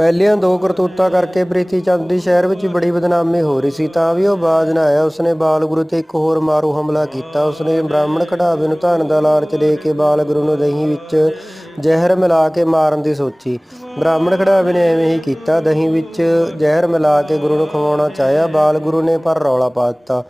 ਪਹਿਲੀਆਂ ਦੋ ਕਰਤੂਤਾਂ ਕਰਕੇ ਪ੍ਰੀਤੀ ਚੰਦ ਦੀ ਸ਼ਹਿਰ ਵਿੱਚ ਬੜੀ ਬਦਨਾਮੀ ਹੋ ਰਹੀ ਸੀ, ਤਾਂ ਵੀ ਉਹ ਬਾਜ ਨਾ ਆਇਆ। ਉਸਨੇ ਬਾਲ ਗੁਰੂ ਤੇ ਇੱਕ ਹੋਰ ਮਾਰੂ ਹਮਲਾ ਕੀਤਾ। ਉਸਨੇ ਬ੍ਰਾਹਮਣ ਕਢਾਵੇ ਨੂੰ ਧਨ ਦਾ ਲਾਲਚ ਦੇ ਕੇ ਬਾਲ ਗੁਰੂ ਨੂੰ ਦਹੀਂ ਵਿੱਚ ਜ਼ਹਿਰ ਮਿਲਾ ਕੇ ਮਾਰਨ ਦੀ ਸੋਚੀ। ਬ੍ਰਾਹਮਣ ਕਢਾਵੇ ਨੇ ਐਵੇਂ ਹੀ ਕੀਤਾ। ਦਹੀਂ ਵਿੱਚ ਜ਼ਹਿਰ ਮਿਲਾ ਕੇ ਗੁਰੂ ਨੂੰ ਖਵਾਉਣਾ ਚਾਹਿਆ। ਬਾਲ ਗੁਰੂ ਨੇ ਪਰ ਰੌਲਾ ਪਾ ਦਿੱਤਾ।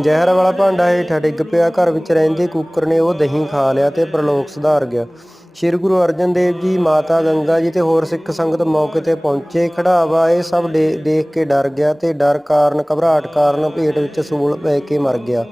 ਜ਼ਹਿਰ ਵਾਲਾ ਭਾਂਡਾ ਹੇਠਾਂ ਡਿੱਗ ਪਿਆ। ਘਰ ਵਿੱਚ ਰਹਿੰਦੇ ਕੁੱਕਰ ਨੇ ਉਹ ਦਹੀਂ ਖਾ ਲਿਆ ਤੇ ਪ੍ਰਲੋਕ ਸੁਧਾਰ ਗਿਆ। ਸ਼੍ਰੀ ਗੁਰੂ ਅਰਜਨ ਦੇਵ ਜੀ, ਮਾਤਾ ਗੰਗਾ ਜੀ ਤੇ ਹੋਰ ਸਿੱਖ ਸੰਗਤ ਮੌਕੇ ਤੇ ਪਹੁੰਚੇ। ਖੜਾਵਾ ਇਹ ਸਭ ਦੇ- ਦੇਖ ਕੇ ਡਰ ਗਿਆ ਤੇ ਡਰ ਕਾਰਨ, ਘਬਰਾਹਟ ਕਾਰਨ ਭੇਟ ਵਿੱਚ ਸੂਲ ਪੈ ਕੇ ਮਰ ਗਿਆ।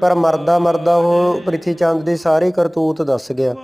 ਪਰ ਮਰਦਾ ਮਰਦਾ ਉਹ ਪ੍ਰਿਥੀ ਚੰਦ ਦੀ ਸਾਰੀ ਕਰਤੂਤ ਦੱਸ ਗਿਆ।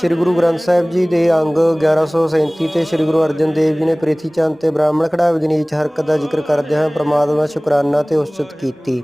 ਸ਼੍ਰੀ ਗੁਰੂ ਗ੍ਰੰਥ ਸਾਹਿਬ ਜੀ ਦੇ ਅੰਗ 1137 ਤੇ ਸ਼੍ਰੀ ਗੁਰੂ ਅਰਜਨ ਦੇਵ ਜੀ ਨੇ ਪ੍ਰਿਥੀ ਚੰਦ ਤੇ ਬ੍ਰਾਹਮਣ ਖੜਾਵੇ ਦੀ ਨੀਚ ਹਰਕਤ ਦਾ ਜ਼ਿਕਰ ਕਰਦਿਆਂ ਹੋਏ ਪ੍ਰਮਾਤਮਾ ਦਾ ਸ਼ੁਕਰਾਨਾ ਤੇ ਉਸਤਤ ਕੀਤੀ।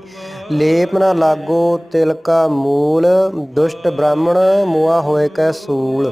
ਲੇਪ ਨਾ ਲਾਗੋ ਤਿਲਕਾ ਮੂਲ, ਦੁਸ਼ਟ ਬ੍ਰਾਹਮਣ ਮੁਆ ਹੋਏ ਕੈ ਸੂਲ।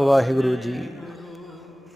ਵਾਹਿਗੁਰੂ ਜੀ